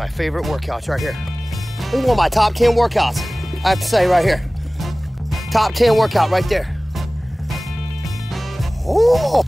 my favorite workouts right here. This is one of my top 10 workouts, I have to say right here. Top 10 workout right there. Oh!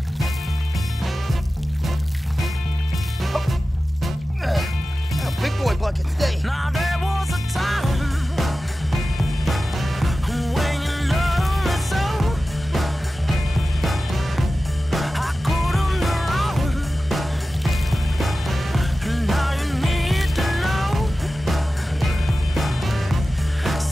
Big boy bucket today.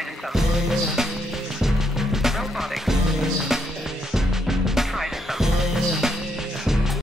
item somewhere.